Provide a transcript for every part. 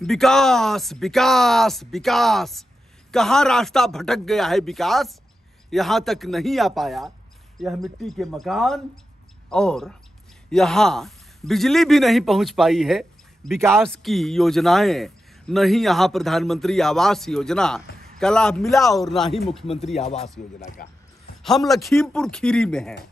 विकास विकास विकास। कहाँ रास्ता भटक गया है विकास? यहाँ तक नहीं आ पाया। यह मिट्टी के मकान और यहाँ बिजली भी नहीं पहुँच पाई है। विकास की योजनाएँ नहीं यहाँ प्रधानमंत्री आवास योजना। का लाभ मिला और ना ही मुख्यमंत्री आवास योजना का। हम लखीमपुर खीरी में हैं।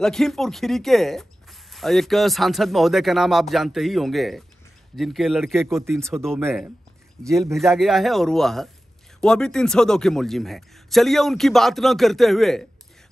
लखीमपुर खीरी के एक सांसद महोदय का नाम आप जानते ही होंगे। जिनके लड़के को 302 में जेल भेजा गया है और वह वह भी 302 के मुलजिम हैं। चलिए उनकी बात न करते हुए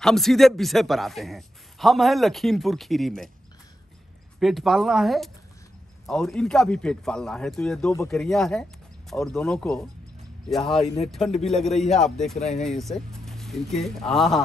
हम सीधे विषय पर आते हैं। हम हैं लखीमपुर खीरी में। पेट पालना है और इनका भी पेट पालना है। तो ये दो बकरियाँ हैं और दोनों को यहाँ इन्हें ठंड भी लग रही है, आप देख रहे हैं इसे। इनके आहा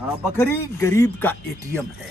हाँ बकरी गरीब का एटीएम है।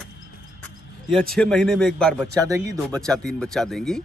यह छः महीने में एक बार बच्चा देंगी दो बच्चा तीन बच्चा देंगी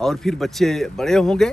और फिर बच्चे बड़े होंगे।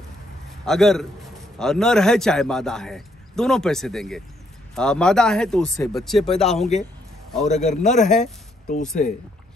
अगर नर है चाहे मादा है दोनों पैसे देंगे। अ, मादा है तो उससे बच्चे पैदा होंगे और अगर नर है तो उसे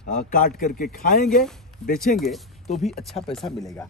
अ, काट करके खाएँगे बेचेंगे तो भी अच्छा पैसा मिलेगा।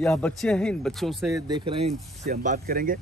यह बच्चे हैं इन बच्चों से देख रहे हैं इनसे हम बात करेंगे।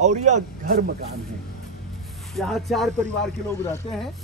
और यह घर मकान है। यहाँ चार परिवार के लोग रहते हैं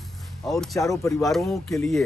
और चारों परिवारों के लिए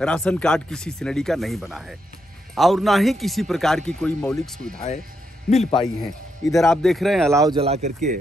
राशन कार्ड किसी श्रेणी का नहीं बना है। और ना ही किसी प्रकार की कोई मौलिक सुविधाएँ मिल पाई हैं। इधर आप देख रहे हैं, अलाव जला करके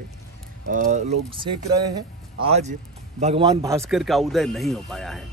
लोग सेक रहे हैं। आज भगवान भास्कर का उदय नहीं हो पाया है।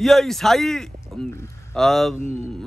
यह ईसाई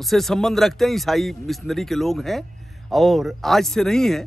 से संबंध रखते हैं, ईसाई मिशनरी के लोग हैं, और आज से नहीं है,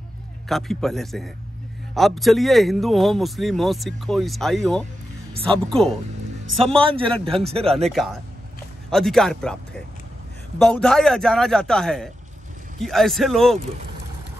काफ़ी पहले से हैं। अब चलिए, हिंदू हो, मुस्लिम हो, सिख हो, ईसाई हो, सबको सम्मानजनक ढंग से रहने का अधिकार प्राप्त है। बहुधा यह जाना जाता है कि ऐसे लोग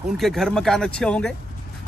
उनके घर मकान अच्छे होंगे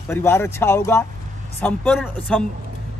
परिवार अच्छा होगा संपूर्ण सम,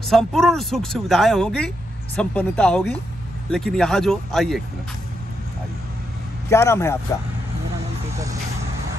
संपूर्ण सुख सुविधाएँ होगी संपन्नता होगी। लेकिन यहाँ जो आइए एक मिनट आइए। क्या नाम है आपका? मेरा नाम Peter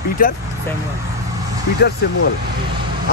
Peter? Samuel. Peter Samuel.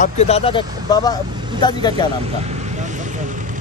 आपके दादा का बाबा पिताजी का क्या नाम था?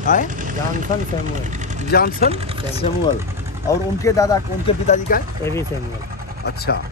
आए? Johnson Samuel. Johnson Samuel. और उनके दादा उनके पिताजी का है? AV Samuel. अच्छा।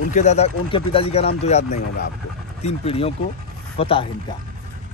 उनके दादा उनके पिताजी का नाम तो याद नहीं होगा आपको। तीन पीढ़ियों को पता है इनका।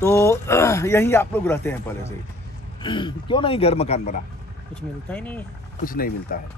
तो यही आप लोग रहते हैं पहले से। क्यों नहीं घर मकान बना? कुछ मिलता ही नहीं कुछ नहीं मिलता है।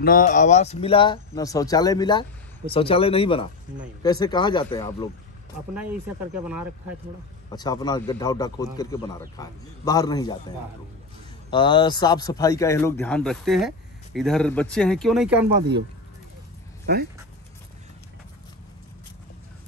न आवास मिला न शौचालय मिला। शौचालय नहीं बना? नहीं। कैसे कहाँ जाते हैं आप लोग? अपना ही ऐसा करके बना रखा है थोड़ा। अच्छा अपना गड्ढा उड्ढा खोद करके बना रखा है। बाहर नहीं जाते हैं। साफ़ सफ़ाई का ये लोग ध्यान रखते हैं। इधर बच्चे हैं क्यों नहीं कान बांधी हो?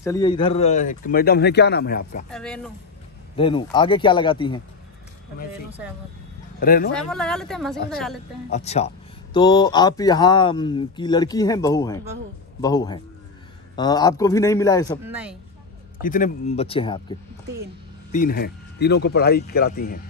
चलिए इधर एक मैडम है क्या नाम है आपका? रेनू। रेनू आगे क्या लगाती हैं? रेनू लगा लेते हैं मशीन लगा लेते हैं। अच्छा तो आप यहाँ की लड़की हैं बहू हैं? बहू। बहू हैं। आपको भी नहीं मिला है सब? नहीं। कितने बच्चे हैं आपके? तीन। तीन हैं। तीनों को पढ़ाई कराती हैं।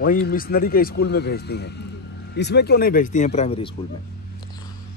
वहीं मिशनरी के स्कूल में भेजती हैं। इसमें क्यों नहीं भेजती हैं प्राइमरी स्कूल में?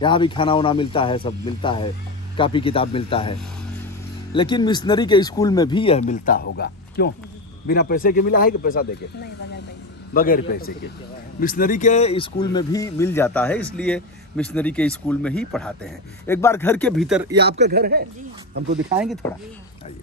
यहाँ भी खाना वाना मिलता है सब मिलता है कापी किताब मिलता है। लेकिन मिशनरी के स्कूल में भी यह मिलता होगा। क्यों? बिना पैसे के मिला है कि पैसा दे के नहीं बगैर पैसे। बगैर पैसे के। मिशनरी के स्कूल में भी मिल जाता है इसलिए मिशनरी के स्कूल में ही पढ़ाते हैं। एक बार घर के भीतर ये आपका घर है? हमको दिखाएँगे थोड़ा? आइए।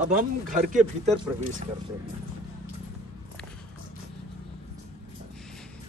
अब हम घर के भीतर प्रवेश करते हैं।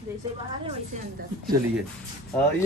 जैसे बाहर है वैसे अंदर। चलिए।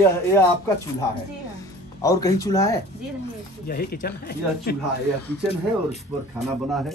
यह यह आपका चूल्हा है। जी हाँ। और कहीं चूल्हा है? यही किचन है। यह चूल्हा है यह किचन है और इस पर खाना बना है।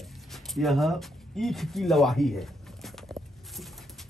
यह ईख की लवाही है।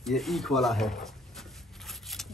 यह ईख वाला है।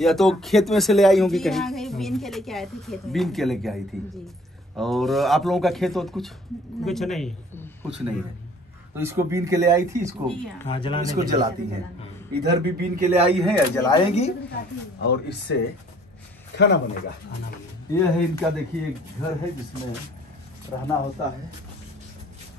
यह तो खेत में से ले आई होंगी कहीं। हाँ बीन के लेके आए थे खेत में। बीन के लेके आई थी। और आप लोगों का खेत और कुछ? कुछ नहीं। कुछ नहीं है। तो इसको बीन के ले आई थी इसको हाँ। हाँ जलाने इसको जलाती है। इधर भी बीन के ले आई है जलाएँगी। और इससे खाना बनेगा। खाना यह है इनका देखिए घर है जिसमें रहना होता है।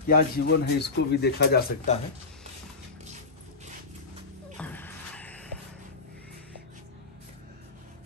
क्या जीवन है इसको भी देखा जा सकता है।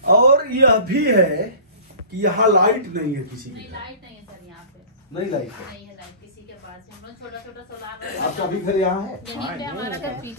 और यह भी है कि यहाँ लाइट नहीं है किसी नहीं की लाइट नहीं है सर यहाँ पे। नहीं लाइट है। नहीं है लाइट किसी के पास छोटा छोटा सोलार आपका भी घर यहाँ है?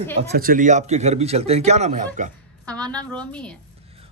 है। अच्छा चलिए आपके घर भी चलते हैं। क्या नाम है आपका? हमारा नाम रोमी है।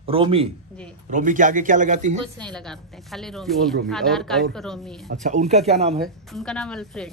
रोमी। जी। रोमी के आगे क्या लगाती हैं? कुछ नहीं लगाते खाली रोमी केवल है। रोमी। आधार कार्ड और- पर रोमी है। अच्छा उनका क्या नाम है? उनका नाम अल्फ्रेड।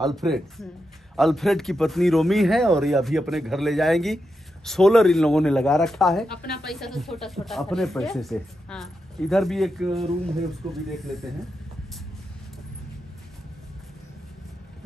अल्फ्रेड। हम्म। अल्फ्रेड की पत्नी रोमी है और ये अभी अपने घर ले जाएँगी। सोलर इन लोगों ने लगा रखा है। अपना पैसा तो छोटा छोटा अपने पैसे से। हाँ। इधर भी एक रूम है उसको भी देख लेते हैं।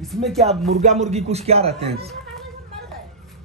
इसमें क्या मुर्गा मुर्गी कुछ क्या रहते हैं?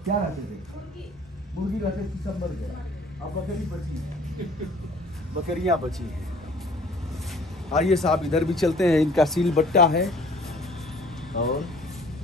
क्या रहते थे? मुर्गी। रहते थे सब मर गए। अब बकरी बची है। बकरियाँ बची हैं। आइए साहब इधर भी चलते हैं। इनका सील बट्टा है और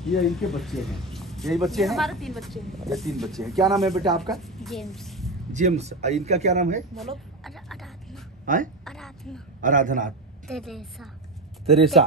ये इनके बच्चे हैं। यही बच्चे हैं? हमारे तीन बच्चे हैं। ये तीन बच्चे हैं। क्या नाम है बेटा आपका? जेम्स। जेम्स। इनका क्या नाम है? बोलो। Aradhana. Aradhana. Aradhana. Teresa. Teresa.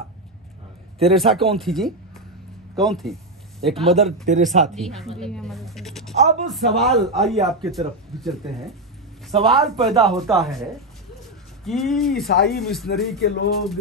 Teresa कौन थी जी? कौन थी? एक मदर तेरेसा थी। हाँ अब सवाल आइए आपके तरफ़ भी चलते हैं। सवाल पैदा होता है कि ईसाई मिशनरी के लोग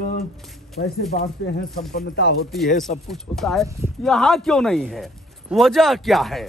पैसे बांटते हैं संपन्नता होती है सब कुछ होता है। यहाँ क्यों नहीं है? वजह क्या है?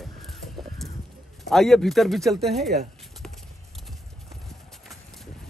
आइए भीतर भी चलते हैं या?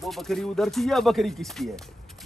वो बकरी उधर की या बकरी किसकी है?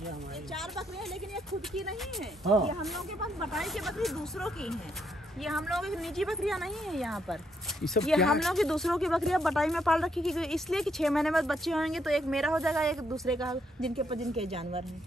चार बकरियाँ लेकिन ये खुद की नहीं है। हाँ। ये हम लोगों के पास बटाई की बकरी दूसरों की है। ये हम लोगों की निजी बकरियाँ नहीं है यहाँ पर। ये सब ये हम लोग की दूसरों की बकरियाँ बटाई में पाल रखी क्योंकि इसलिए कि छह महीने बाद बच्चे होंगे तो एक मेरा हो जाएगा एक दूसरे का जिनके पर जिनके जानवर हैं।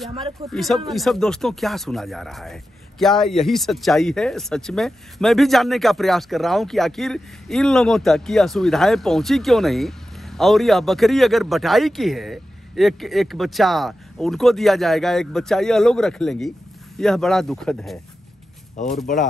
ये हमारे खुद ये सब ये सब दोस्तों क्या सुना जा रहा है? क्या यही सच्चाई है सच में? मैं भी जानने का प्रयास कर रहा हूँ कि आखिर इन लोगों तक ये असुविधाएँ पहुँची क्यों नहीं? और यह बकरी अगर बटाई की है एक एक बच्चा उनको दिया जाएगा एक बच्चा ये लोग रख लेंगी यह बड़ा दुखद है। और बड़ा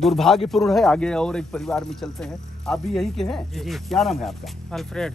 दुर्भाग्यपूर्ण है आगे और एक परिवार में चलते हैं। आप भी यही के हैं। क्या नाम है आपका? अल्फ्रेड।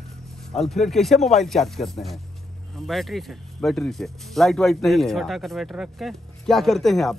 अल्फ्रेड कैसे मोबाइल चार्ज करते हैं? बैटरी से। बैटरी से। लाइट वाइट नहीं है छोटा कन्वर्टर रख के। क्या करते हैं आप?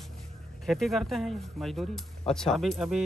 खेती करते हैं मजदूरी। अच्छा। अभी अभी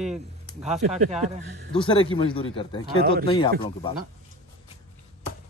घास काट के आ रहे हैं। दूसरे की मजदूरी करते हैं। खेत हाँ, नहीं है आप लोगों के पास?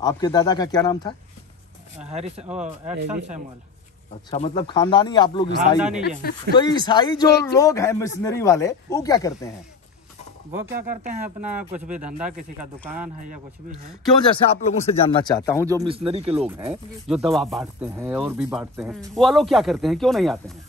आपके दादा का क्या नाम था? हैरिस सैमुअल अच्छा मतलब खानदानी आप लोग ईसाई। तो ईसाई जो लोग हैं मिशनरी वाले वो क्या करते हैं? वो क्या करते हैं अपना कुछ भी धंधा किसी का दुकान है या कुछ भी है। क्यों? जैसे आप लोगों से जानना चाहता हूँ जो मिशनरी के लोग हैं जो दवा बांटते हैं और भी बांटते हैं वो लोग क्या करते हैं? क्यों नहीं आते हैं?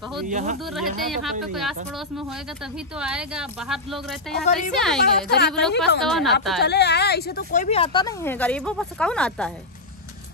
बहुत दूर यहाँ- दूर रहते हैं यहाँ यहाँ तो पे कोई आस पड़ोस में होएगा तभी तो आएगा बाहर लोग रहते हैं कैसे आएँगे? तो गरीब लोग पास कौन है? आप आता तो है? चले आया ऐसे तो कोई भी आता नहीं है गरीबों पास कौन आता है?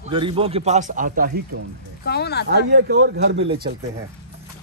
गरीबों के पास आता ही कौन है? कौन आता? है आइए एक और घर में ले चलते हैं।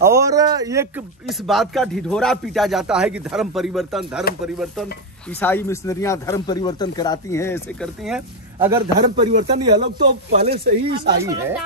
और एक इस बात का ढिढोरा पीटा जाता है कि धर्म परिवर्तन धर्म परिवर्तन ईसाई मिशनरियाँ धर्म परिवर्तन कराती हैं ऐसे करती हैं। अगर धर्म परिवर्तन ये लोग तो पहले से ही ईसाई है। हैं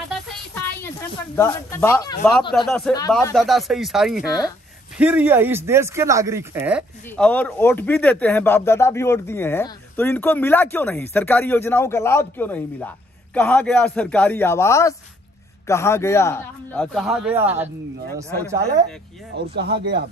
दा, बा, बाप दादा से बाप बाप दादा से ईसाई हैं। हाँ। फिर ये इस देश के नागरिक हैं और वोट भी देते हैं बाप दादा भी वोट दिए हैं। हाँ। तो इनको मिला क्यों नहीं? सरकारी योजनाओं का लाभ क्यों नहीं मिला? कहाँ गया सरकारी आवास? कहा गया कहाँ गया शौचालय? और कहा गया?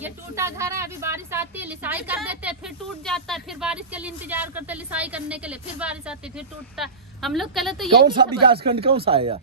ये टूटा घर है अभी बारिश आती है लिसाई कर देते हैं फिर टूट जाता है फिर बारिश के लिए इंतज़ार करते हैं लिसाई करने के लिए फिर बारिश आती है फिर टूटता है। हम लोग कल तो ये कौन सा विकास खंड कौन सा है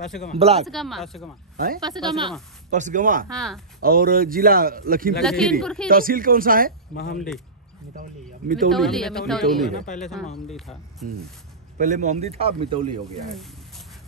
ब्लॉक। पसगमा। पसगमा। है? हाँ। और जिला लखीमपुर। तहसील कौन सा है? महमडी। मितौली। मितौली है, है है पहले से महमडी था। हम्म। पहले मोहम्मदी था अब मितौली हो गया है।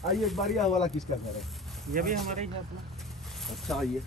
आइए एक बार यह वाला किसका घर है? ये भी हमारे ही है अपना अच्छा आइए।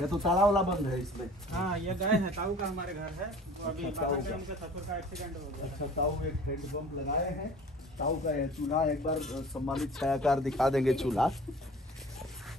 ये तो ताला वाला बंद है इसमें। हाँ ये गए हैं ताऊ का हमारे घर है। वो अभी अच्छा, ताऊ का। उनके ससुर का एक्सीडेंट हो गया। अच्छा ताऊ एक हैंडपंप लगाए हैं। ताऊ का यह चूल्हा एक बार सम्मानित छायाकार दिखा देंगे चूल्हा।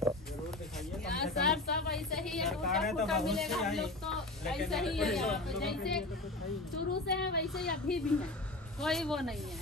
ज़रूर दिखाइए सर सब ऐसे ही है तो मिलेगा हम लोग तो। ऐसे ही है यहाँ पे जैसे शुरू से है वैसे ही अभी भी है। कोई वो नहीं है।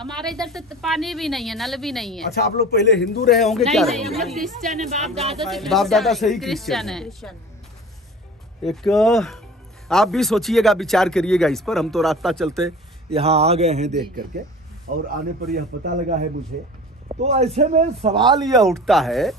हमारे इधर तो पानी भी नहीं है नल भी नहीं है। अच्छा आप लोग पहले हिंदू रहे होंगे नहीं क्या? नहीं हम लोग क्रिश्चियन है बाप दादा से बाप दादा से ही क्रिश्चियन क्रिश्चियन है। एक आप भी सोचिएगा विचार करिएगा इस पर हम तो रास्ता चलते यहाँ आ गए हैं देख करके और आने पर यह पता लगा है मुझे। तो ऐसे में सवाल यह उठता है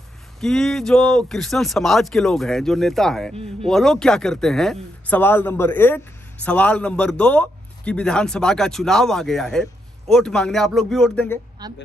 कि जो क्रिश्चियन समाज के लोग हैं जो नेता हैं वो लोग क्या करते हैं? सवाल नंबर एक सवाल नंबर दो कि विधानसभा का चुनाव आ गया है। वोट मांगने आप लोग भी वोट देंगे?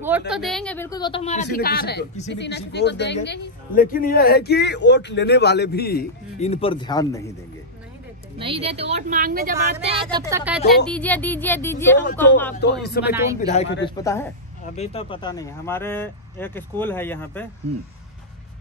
वोट तो देंगे बिल्कुल वो तो हमारा किसी अधिकार किसी है। किसी न किसी किसी किसी को वोट देंगे। देंगे ही। लेकिन यह है कि वोट लेने वाले भी इन पर ध्यान नहीं देंगे। नहीं देते। वोट मांगने जब आते हैं तब तक कहते हैं तो- दीजिए दीजिए दीजिए तो, हमको तो, तो इस समय कौन विधायक है कुछ पता है? अभी तो पता नहीं हमारे एक स्कूल है यहाँ पे। हम्म,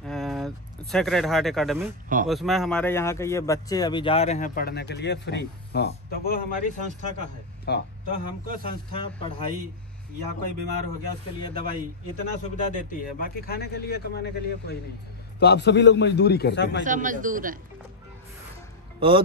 सेक्रेड हार्ट एकेडमी हाँ। उसमें हमारे यहाँ के ये बच्चे अभी जा रहे हैं पढ़ने के लिए फ्री हाँ। तो वो हमारी संस्था का है। हाँ। तो हमको संस्था पढ़ाई या कोई बीमार हो गया उसके लिए दवाई इतना सुविधा देती है। बाकी खाने के लिए कमाने के लिए कोई नहीं। तो आप सभी लोग मजदूरी करते सब हैं? सब मजदूर हैं।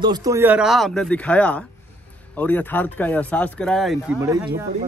दोस्तों यह रहा हमने दिखाया और यथार्थ का एहसास कराया। इनकी बड़ी हाँ, झोपड़ी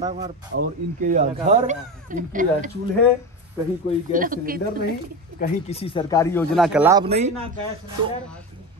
और इनके यह घर इनके यह चूल्हे कहीं कोई गैस सिलेंडर नहीं कहीं किसी सरकारी योजना का लाभ नहीं।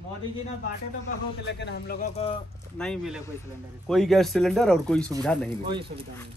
मोदी जी ने बांटे तो बहुत लेकिन हम लोगों को नहीं मिले कोई सिलेंडर। कोई गैस सिलेंडर और कोई सुविधा नहीं मिली। कोई सुविधा नहीं।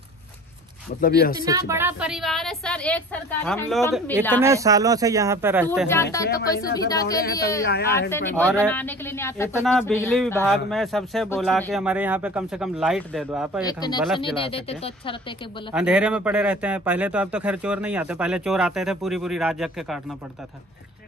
मतलब यह इतना बड़ा परिवार है सर एक सरकारी हम लोग इतने सालों से यहाँ पे रहते हैं। है तो कोई सुविधा के लिए आते नहीं और बनाने के लिए नहीं आता इतना बिजली विभाग में सबसे बोला। कि हमारे यहाँ पे कम से कम लाइट दे दो आप एक हम बल्ब जला दे देते सके। तो अच्छा रहता बल्ब अंधेरे में पड़े रहते हैं पहले तो अब तो खैर चोर नहीं आते पहले चोर आते थे पूरी पूरी रात जग के काटना पड़ता था।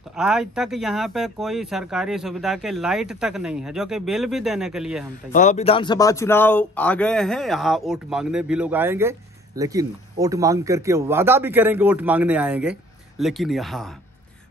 तो आज तक यहाँ पे कोई सरकारी सुविधा के लाइट तक नहीं है जो कि बिल भी देने के लिए हम तैयार हाँ, विधानसभा चुनाव आ गए हैं यहाँ वोट मांगने भी लोग आएँगे। लेकिन वोट मांग करके वादा भी करेंगे वोट मांगने आएँगे। लेकिन यहाँ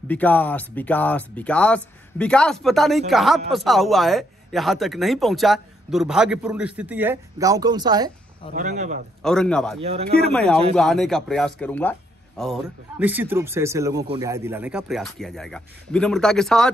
विकास विकास विकास विकास पता नहीं कहाँ फंसा हुआ है यहाँ तक नहीं पहुँचा। दुर्भाग्यपूर्ण स्थिति है। गाँव कौन सा है? औरंगाबाद। औरंगाबाद। फिर मैं आऊँगा आने का प्रयास करूँगा और निश्चित रूप से ऐसे लोगों को न्याय दिलाने का प्रयास किया जाएगा। विनम्रता के साथ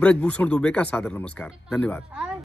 ब्रजभूषण दुबे का सादर नमस्कार। धन्यवाद।